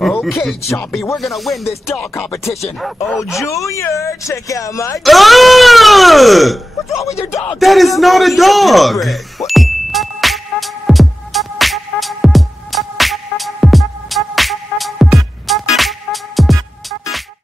Okay, Chompy, we're gonna win this dog competition. Oh, Junior, check out my dog. Ah! What's wrong with your dog? That is not a He's a dog.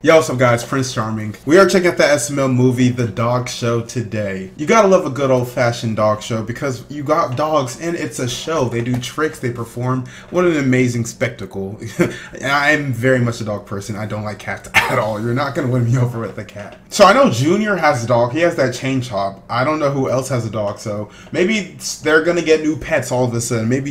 Yo, what's up guys, Prince Charming. We are checking out the SML movie, The Dog Show today. You gotta love a good old fashioned dog show because you got dogs and it's a show. They do tricks, they perform. What an amazing spectacle. I'm very much a dog person. I don't like cats at all. You're not gonna win me over with a cat. So I know Junior has a dog. He has that chain chomp. I don't know who else has a dog, so maybe they're gonna get new pets all of a sudden. Maybe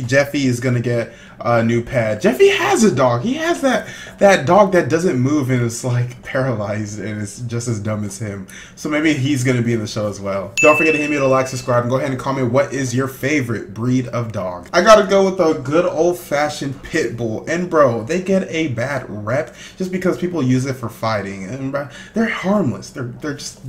Jeffy is gonna get a new pet. Jeffy has a dog. He has that that dog that doesn't move and is like paralyzed and is just as dumb as him. So maybe he's gonna be in the show as well. Don't forget to hit me with a like, subscribe, and go ahead and comment what is your favorite breed of dog. I gotta go with a good old fashioned pit bull. And bro, they get a bad rep just because people use it for fighting. And bro, they're harmless. They're they're just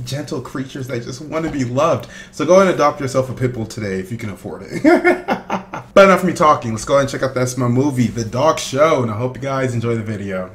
gentle creatures that just want to be loved. So go and adopt yourself a pit bull today if you can afford it. But enough of me talking. Let's go ahead and check out SML movie, The Dog Show, and I hope you guys enjoy the video.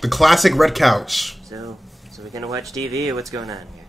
The classic red couch. So, so we're gonna watch TV or what's going on here?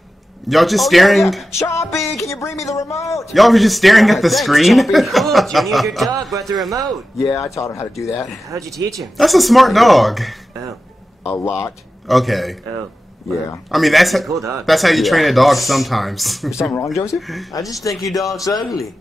Y'all just Oh, staring. yeah. Chompy, can you bring me the remote? Y'all were just staring at the Thanks, screen. Chompy. Cool, Junior, your dog brought the remote. Yeah, I taught him how to do that. How'd you teach him? That's a smart dog. Oh, A lot. Okay. oh. Yeah. I mean that's Cool dog. that's how you Yeah. train a dog sometimes. Something wrong, Joseph? I just think your dog's ugly.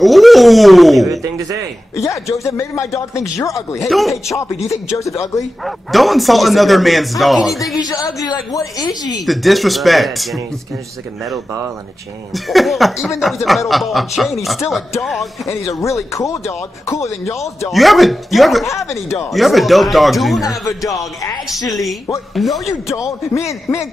Ooh! Weird thing to say. Yeah, Joseph, maybe my dog thinks you're ugly. Hey, Don't- hey, Chompy, do you think Joseph's ugly? Don't insult another man's dog. How can you think he's ugly? Like, what is he? The Well, yeah, disrespect. Junior, he's kind of just like a metal ball on a chain. Well, even though he's a metal ball and chain, he's still a dog, and he's a really cool dog, cooler than y'all's dog. You have a- you have don't a- have any dogs. You have a dope I dog, do Junior. have a dog, actually. What? No, you don't. Me and me and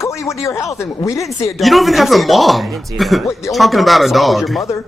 Cody went to your house, and we didn't see a dog. You don't even Did have a mom. I didn't see that. Wait, Talking about a dog. Your mother.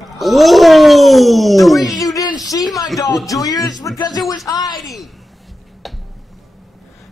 The reason you didn't see my dog, Junior, is because it was hiding.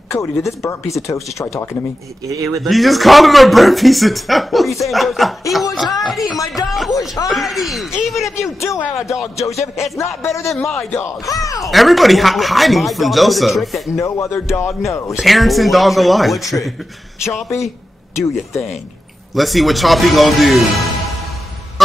Cody, did this burnt piece of toast just try talking to me? It, it would. You just called him a burnt piece of What are you toast. saying, Joseph? He was hiding. My dog was hiding. Even if you do have a dog, Joseph, it's not better than my dog. How? Everybody hi- hiding my from dog knows a trick Joseph. that no other dog knows. Parents and dog alike. What trick? Chompy, do your thing. Let's see what Chompy gonna do.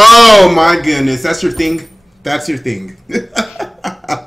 Oh my goodness, that's your thing. That's your thing.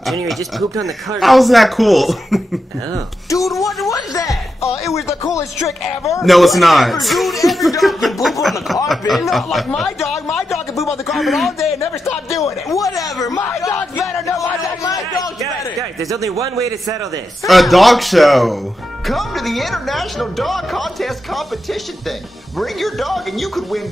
Junior, he just pooped on the carpet. How's that cool? Oh. Dude, what was that? Uh, it was the coolest trick ever. no, it's not. Dude, every dog can poop on the carpet. Not like my dog. My dog can poop on the carpet all day and never stop doing it. Whatever. My dog's better. No, my dog's my better. dog's Guys, better. guys, there's only one way to settle this. A dog show. Come to the International Dog Contest competition thing. Bring your dog and you could win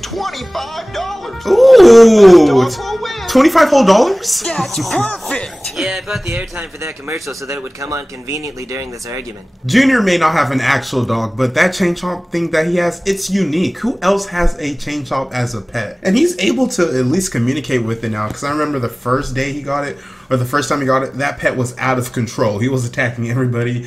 $25. Ooh, Dog will win. twenty-five whole dollars. That's perfect. Yeah, I bought the airtime for that commercial so that it would come on conveniently during this argument. Junior may not have an actual dog, but that chain chomp thing that he has, it's unique. Who else has a chain chomp as a pet? And he's able to at least communicate with it now. Because I remember the first day he got it, or the first time he got it, that pet was out of control. He was attacking everybody.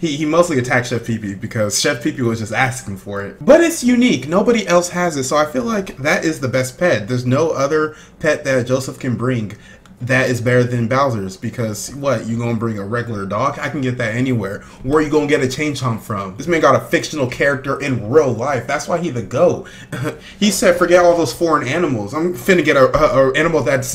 He, he mostly attacked Chef Pee because Chef Pee was just asking for it. But it's unique. Nobody else has it. So I feel like that is the best pet. There's no other pet that Joseph can bring that is better than Bowser's because what you gonna bring a regular dog? I can get that anywhere. Where you gonna get a chain chomp from? This man got a fictional character in real life. That's why he the go. he said, "Forget all those foreign animals. I'm finna get a, a, a animal that's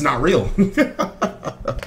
not real."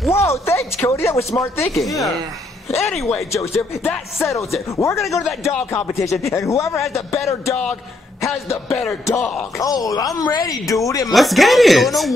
Whoa, thanks, Cody. That was smart thinking. Yeah. Anyway, Joseph, that settles it. We're gonna go to that dog competition, and whoever has the better dog has the better dog. Oh, I'm ready, dude. And Let's get dog's it.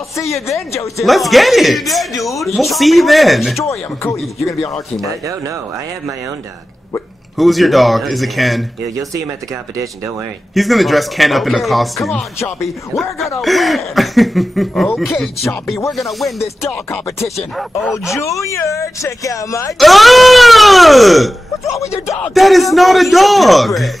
Gonna win. Well, I'll see you then, Joseph. Let's get See you it. there, dude. We'll see you then. Destroy him, Cody. You're gonna be on our team, Uh, no, no, I have my own dog. Wait, Who's your dog? Is it Ken? You'll, you'll see him at the competition, don't worry. He's gonna dress Ken up in a costume. Come on, Chompy. We're gonna win. okay, Chompy, we're gonna win this dog competition. Oh, Junior, check out my dog. Ah! What's wrong with your dog? That is Joseph? not a dog. purebred.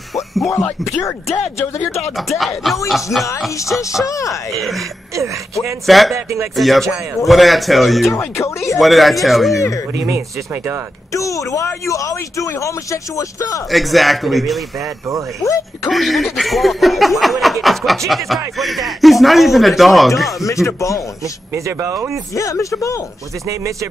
What, More like pure dead, Joseph. Your dog's dead. No, he's not. He's just shy. Ken, stop That. acting like such Yep. a child. What did I tell you? doing, Cody? What did I tell you? What do you mean? It's just my dog. Dude, why are you always doing homosexual stuff? Exactly. I'm a Exactly. really bad boy. What? Cody, you're getting disqualified. Why would I get disqualified? Jesus Christ, what is that? He's not even a oh, that's my dog. Mr. Bones. Mr. Bones? Yeah, Mr. Bones. Was his name Mr.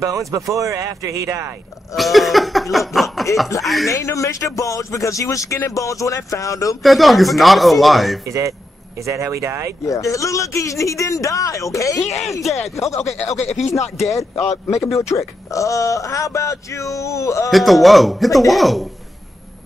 Bones before or after he died? Uh, look, look, it, I named him Mr. Bones because he was skin and bones when I found him. That dog is not alive. Is that is that how he died? Yeah. Uh, Look, look, he's, he didn't die, okay? He is dead. Okay, okay, okay. If he's not dead, uh, make him do a trick. Uh, how about you, uh... Hit the whoa. Hit the whoa.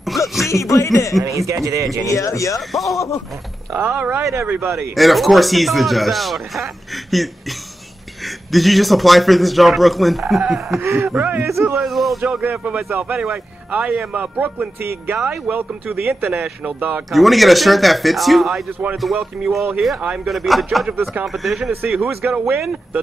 Look, see, he played I it. mean, he's got you there, Junior. Yeah, yeah. Oh, oh, oh. All right, everybody. And of Who course he's the judge. He. Did you just apply for this job, Brooklyn? right, it's a, little- a little joke there for myself. Anyway, I am a Brooklyn T guy. Welcome to the International Dog Competition. You wanna get a shirt that fits you? Uh, I just wanted to welcome you all here. I'm going to be the judge of this competition to see who's going to win the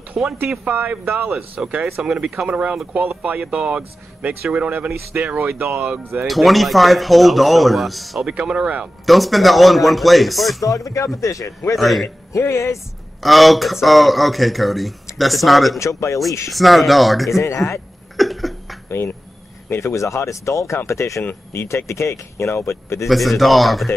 $25. Okay, so I'm going to be coming around to qualify your dogs. Make sure we don't have any steroid dogs. anything like 25 that, whole you know, so, uh, dollars. I'll be coming around. Don't spend that all in Uh, one let's see the place. First dog of the competition. Where's All right. Here he is. Oh, oh, okay, Cody. That's not a. choked by a leash. It's not a dog. Isn't it hot? I mean, I mean, if it was the hottest dog competition, you'd take the cake, you know. But but this, It's this a is dog so-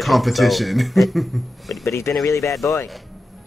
competition. But but he's been a really bad boy.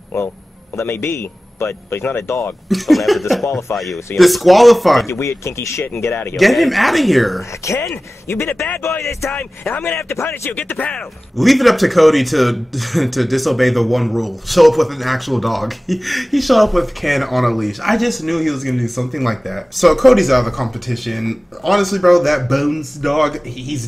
well, well, that may be, but but he's not a dog. Don't have to disqualify you. So you know, Disqualified. take your weird kinky shit and get out of here. Get okay? him out of here. Ken, you've been a bad boy this time, and I'm gonna have to punish you. Get the paddle. Leave it up to Cody to to disobey the one rule. Show up with an actual dog. He, he showed up with Ken on a leash. I just knew he was gonna do something like that. So Cody's out of the competition. Honestly, bro, that Bones dog, he's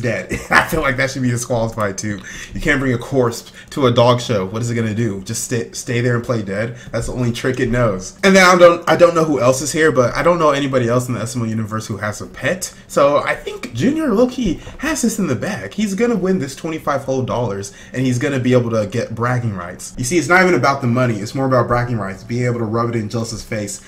dead. I feel like that should be disqualified too. You can't bring a corpse to a dog show. What is it gonna do? Just stay stay there and play dead? That's the only trick it knows. And then I don't I don't know who else is here, but I don't know anybody else in the SML universe who has a pet. So I think Junior lowkey has this in the bag. He's gonna win this 25 whole dollars and he's gonna be able to get bragging rights. You see, it's not even about the money, it's more about bragging rights, being able to rub it in Joseph's face,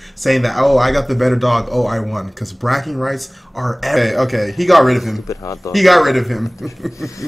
saying that, oh, I got the better dog, oh, I won. Because bragging rights are okay, okay. He got rid of him. He got rid of him.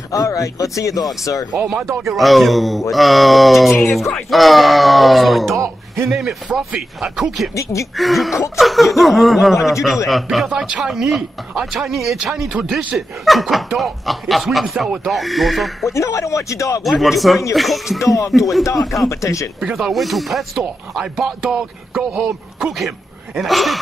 All right, let's see your dog, sir. Oh, my dog is right oh, here. oh, What- oh, Jesus Christ! what is that? This is my oh. Dog. His name is Fluffy. I cook him. You, you, you cooked your dog. Why, why did you do that? Because I Chinese. I Chinese. It's Chinese tradition to cook dog. It's sweet and sour dog. You want some? What, no, I don't want your dog. Why You did you some? bring your cooked dog to a dog competition? Because I went to pet store. I bought dog, go home, cook him. And I sit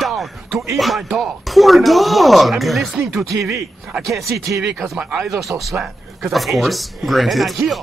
down to eat my dog. Poor And I watch- dog. I'm listening to TV. I can't see TV because my eyes are so slant. Because Of course, granted. And I hear,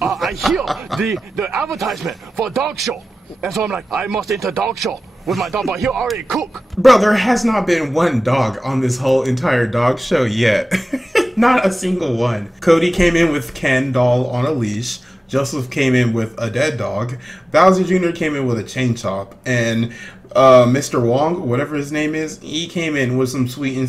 uh, I hear the the advertisement for a dog show. And so I'm like, I must enter dog show with my dog. But here already cook. Bro, there has not been one dog on this whole entire dog show yet. not a single one. Cody came in with Ken doll on a leash. Joseph came in with a dead dog. Bowser Jr. came in with a chain chomp, And uh, Mr. Wong, whatever his name is, he came in with some sweet and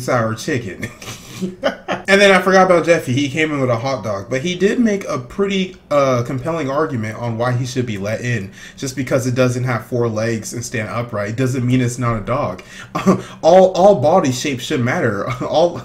sour chicken. and then I forgot about Jeffy. He came in with a hot dog, but he did make a pretty uh, compelling argument on why he should be let in. Just because it doesn't have four legs and stand upright doesn't mean it's not a dog. all all body shapes should matter. All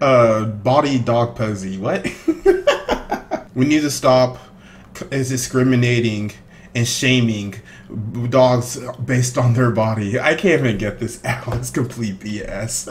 uh, body dog posy. What? we need to stop is discriminating and shaming dogs based on their body. I can't even get this out. It's complete BS.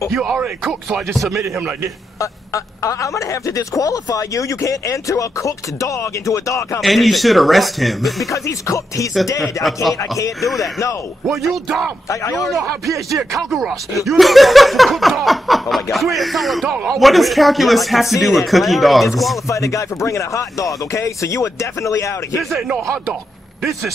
you already cooked, so I just submitted him like this. I, I'm gonna have to disqualify you. You can't enter a cooked dog into a dog competition. and you should arrest him. because he's cooked. He's dead. I can't. I can't do that. No. Well, you dumb! I- I you don't already- know how PhD at calculus. You don't know how to cook dog. Oh my god. Sweet and sour dog. always What does calculus I can have to see do with that, but cooking I dogs? Disqualified the guy for bringing a hot dog. Okay, so you are definitely out of here. This ain't no hot dog. This is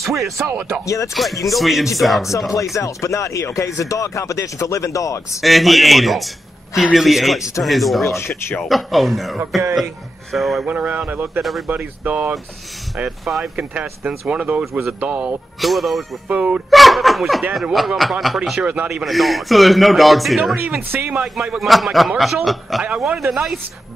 sweet and sour dog. Yeah, that's great. You can go Sweet eat and your dog someplace dog. else, but not here. Okay, it's a dog competition for living dogs. And he ate am a it. He really Jesus ate Christ, his into a real dog. shit show. Oh no. Okay, so I went around, I looked at everybody's dogs. I had five contestants. One of those was a doll. Two of those were food. One of them was dead, and one of them I'm pretty sure is not even a dog. So there's no dogs Did here. nobody even see my my, my, my commercial? I, I wanted a nice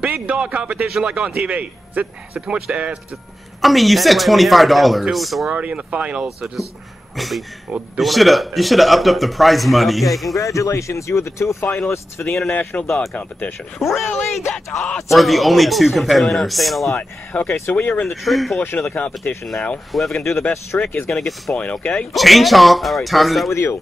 big dog competition like on TV. Is it, is it too much to ask? Just, I mean, you said Anyway, we twenty have five it down to two, dollars. So we're already in the finals. So just We'll be, we'll do You should have you should have upped up the prize money. Okay, congratulations. You were the two finalists for the international dog competition. Really? That's awesome. Or the only two Really not competitors. saying a lot. Okay, so we are in the trick portion of the competition now. Whoever can do the best trick is going to get the point. Okay? Chain chomp. All right, time let's to start with you.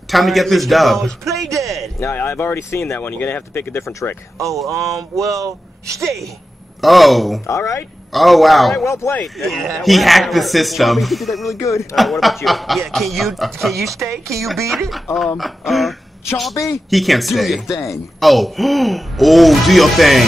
time to get this Mr. dub. Play dead. Now, I've already seen that one. You're going to have to pick a different trick. Oh, um, well, stay. Oh. All right. Oh All right. wow. Well played. Yeah. He hacked the system. You did that really good. Uh, what about you? Yeah, can you can you stay? Can you beat it? Um, uh, Chompy, He can't do your stay. thing. Oh. Oh, do your thing.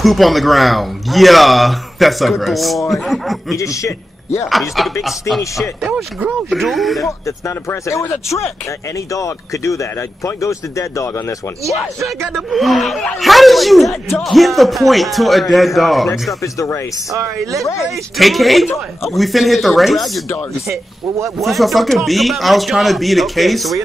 Poop on the ground. Yeah. That's Good aggressive. boy. You just shit. Yeah. He just took a big steamy shit. That was gross, dude. That- that's not impressive. It was a trick. Uh, any dog could do that. Uh, point goes to dead dog on this one. Yes, I got the point. How did you give the point to a dead dog? Next up is the race. All right, let's Race. race. KK? We finna hit the Drag your race? dogs. What? What? For a fucking beat? I was trying to my beat a case. so we are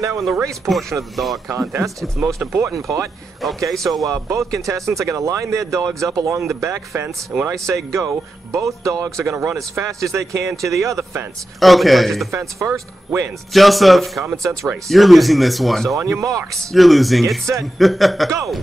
now in the race portion of the dog contest. It's the most important part. Okay, so uh, both contestants are going to line their dogs up along the back fence, and when I say go, both dogs are going to run as fast as they can to the other fence. Whoever Okay. touches the fence first wins. Joseph, Common sense race. You're losing this one. So on your marks. You're losing. Get set. go.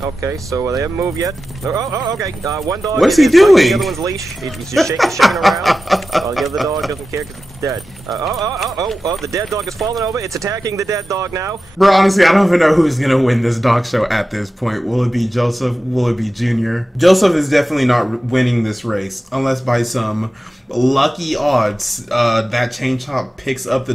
Okay, so they haven't moved yet. Oh, oh, oh, okay. Uh, one dog. What is he doing? The other one's leash. He's just shaking, shaking around. While the other dog doesn't care because it's dead. Uh, oh, oh, oh, oh, oh! The dead dog is falling over. It's attacking the dead dog now. Bro, honestly, I don't even know who's gonna win this dog show at this point. Will it be Joseph? Will it be Junior? Joseph is definitely not winning this race unless by some lucky odds uh, that chain chomp picks up the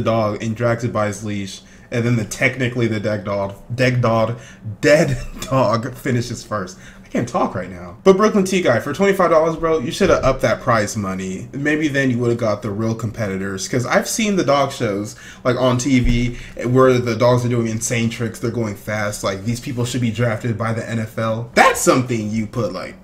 dog and drags it by his leash, and then the technically the dead dog, dead dog, dead dog finishes first. I can't talk right now. But Brooklyn T Guy, for $25, bro, you should have upped that prize money. Maybe then you would have got the real competitors. Because I've seen the dog shows, like on TV, where the dogs are doing insane tricks. They're going fast. Like, these people should be drafted by the NFL. That's something you put, like,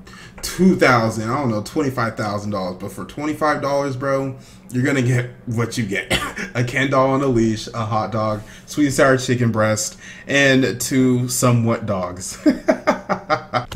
2000 I don't know, $25,000. But for $25, bro, you're going to get what you get a Ken doll on a leash, a hot dog, sweet and sour chicken breast, and two somewhat dogs.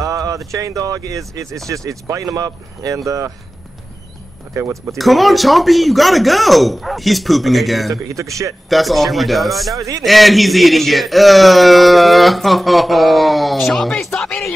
Uh, the chain dog is, is it's just it's biting him up and uh. Okay, what's what's he Come on. Chompy, you gotta go. He's pooping He again. took, he took a shit. That's Took all shit he right does. No, no, he's. And he's eating shit. it. Uh, Chompy, stop eating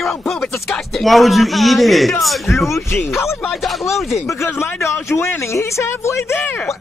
your own poop. It's disgusting. why would you oh, eat Your it? dog's losing. How is my dog losing? Because my dog's winning. He's halfway there. What?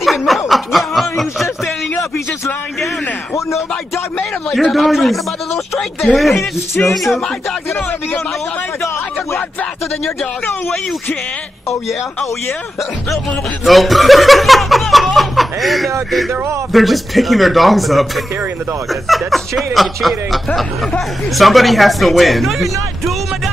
Halfway there, he didn't even move. Well, he was just standing up. He's just lying down now. Well, no, my dog made him like Your that. dog I'm talking is about the little straight there. dead, He didn't just see you. My dog's gonna No, because no, my no, dog's my dog I can will run faster than your dog. No way you can't. Oh yeah. Oh yeah. Oh, And uh, they- they're off. they're just picking their dogs up. They're carrying the dog. That's, that's cheating. You're cheating. Somebody has to win. No, you're not, dude. My dog's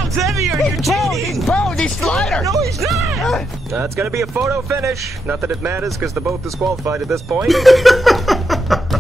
heavier. You're Bones, he's cheating. bones, he's Slider. No, he's not. That's gonna be a photo finish. Not that it matters because they're both disqualified at this point.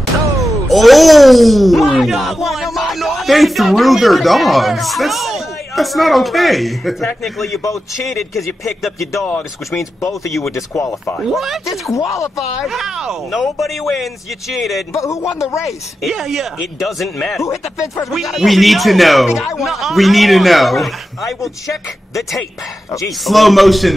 oh, Oh, Dog won. No, no, they my dog threw their dogs. No. That's that's not okay. Technically, you both cheated because you picked up your dogs, which means both of you were disqualified. What? Disqualified? How? Nobody wins. You cheated. But who won the race? Yeah, yeah. It doesn't matter. Who hit the fence first? We gotta need We need to know. I We need to know. I will check the tape. Oh, Jeez. Slow motion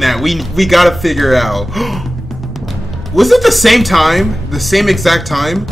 that we we gotta figure out. Was it the same time? The same exact time?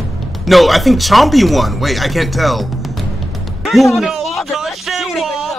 No, I think Chompy won. Wait, I can't tell. Who, No, touch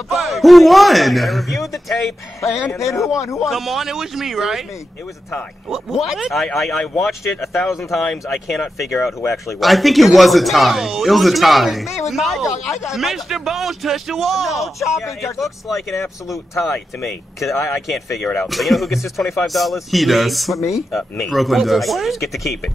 the won? I reviewed the tape. And, and who won? Who won? Come on, it was me, right? Me. It was a tie. What? I, I, I watched it a thousand times. I cannot figure out who actually won. I think it was a tie. No, It was a me. tie. Me with my dog. I got my dog. Mr. Bones touched the No, wall. Chompy Yeah, it just. looks like an absolute tie to me. Cause I, I can't figure it out. So you know who gets his twenty-five dollars? He does. What me? Uh, me. Brooklyn I does. just get to keep it.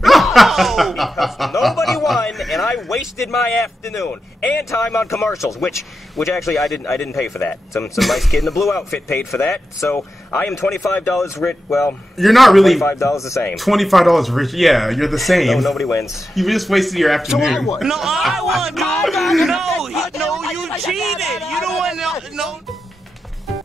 because nobody won, and I wasted my afternoon and time on commercials, which, which actually I didn't, I didn't pay for that. Some, some nice kid in the blue outfit paid for that. So I am twenty-five dollars rich. Well, You're not really twenty-five dollars the same. twenty-five dollars rich. Yeah, you're the same. No, same. nobody wins. You just wasted your afternoon. So I won. No, I won, dude. No, he, no, you cheated. You don't want no, no.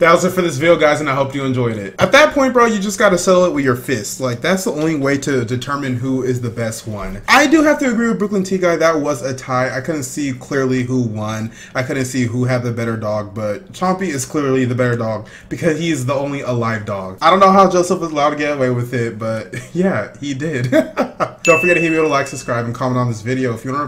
That was it for this video, guys, and I hope you enjoyed it. At that point, bro, you just gotta settle it with your fists. Like, that's the only way to determine who is the best one. I do have to agree with Brooklyn T Guy, that was a tie. I couldn't see clearly who won. I couldn't see who had the better dog, but Chompy is clearly the better dog because he is the only alive dog. I don't know how Joseph was allowed to get away with it, but yeah, he did. don't forget to hit me with a like, subscribe, and comment on this video if you want to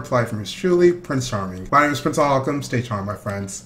reply from yours truly, Prince Charming. My name is Prince Ohakam. Stay charmed, my friends.